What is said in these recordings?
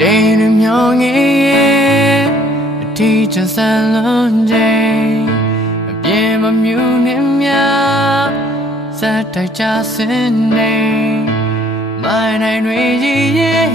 တိမ်တွေမျောငယ်အထီးချဆန်လုံးချိန်အပြေမမြူနေမြစက်တိုက်ချစင်းနေမိုင်းနိုင်တွေကြီးရဲ့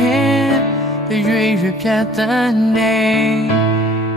ရွေရွေဖြတ်တန်းနေ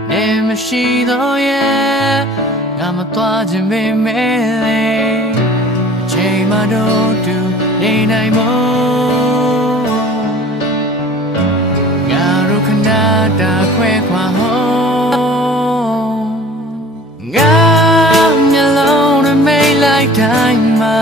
နေမရှိတော့ရဲ့ငါမသွားခြင်းပဲမဲလေအချိန်မှတော့တူနေနိုင်မို့ တို့ခဏတာခွဲခွာဟောငါမျက်လုံးနဲ့မိတ်လိုက်တိုင်းမှာ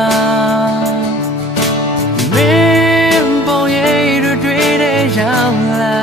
မင်းပေါ်ရဲ့တွေ့တဲ့ရောက်လာ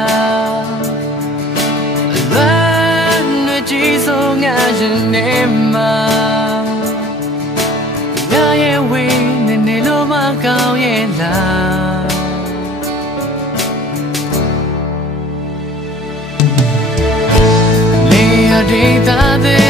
လမ်းနဲ့ကြည့်ဆုံးငါရှင်နေမှာငါရဲ့ဝေးနေနေလို့မကောင်းရဲ့လား လေရဒေ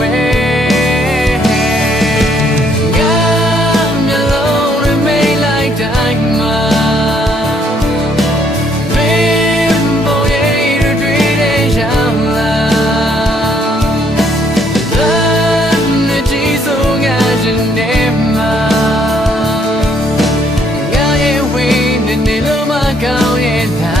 going back.